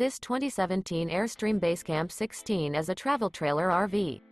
This 2017 Airstream Basecamp 16 is a travel trailer RV.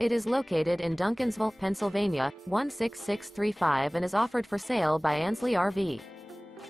It is located in Duncansville, Pennsylvania, 16635 and is offered for sale by Ansley RV.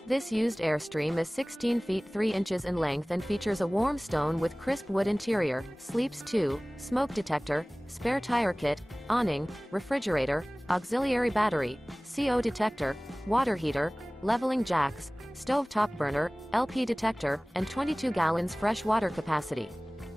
This used Airstream is 16 feet 3 inches in length and features a warm stone with crisp wood interior, sleeps 2, smoke detector, spare tire kit, awning, refrigerator, auxiliary battery, CO detector, water heater, leveling jacks, stove top burner, LP detector, and 22 gallons fresh water capacity.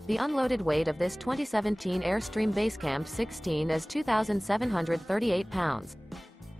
The unloaded weight of this 2017 Airstream Basecamp 16 is 2,738 pounds.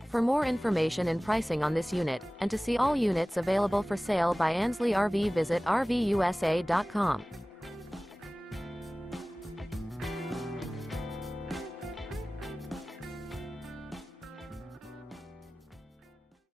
For more information and pricing on this unit, and to see all units available for sale by Ansley RV visit RVUSA.com.